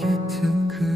คิดถึงคืน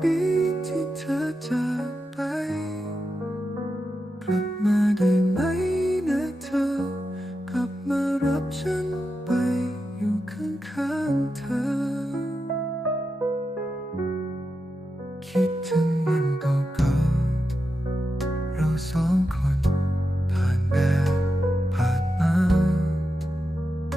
be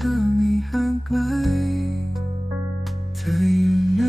เธอไกล เธออยู่ไหน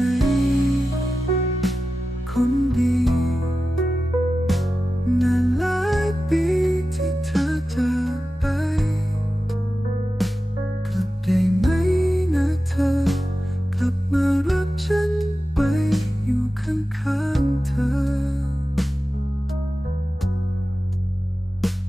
คนดีนานหลายปีที่เธอจากไป กลับได้ไหมนะเธอ กลับมารับฉันไปอยู่ข้างๆเธอ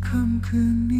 ค่ำคืนนี้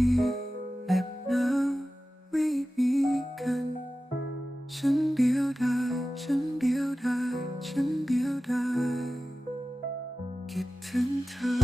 คิดถึงเธอ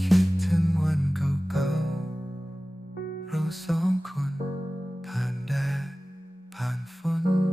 คิดถึงวันเก่าๆเราสองคนผ่านแดดผ่านฝน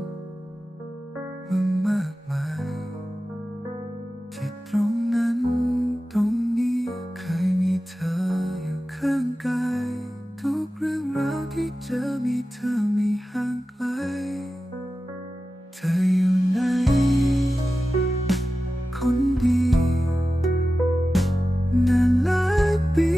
นานหลายปี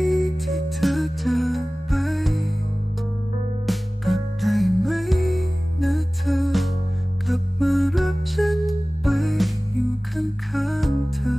ที่เธอจากไปกลับได้ไหมนะเธอ กลับมารับฉันไปอยู่ข้างๆเธอ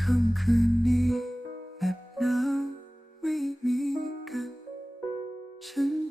ค่ำคืนนี้แอบหนาวไม่มีกันฉัน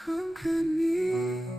ค่ำคืนนี้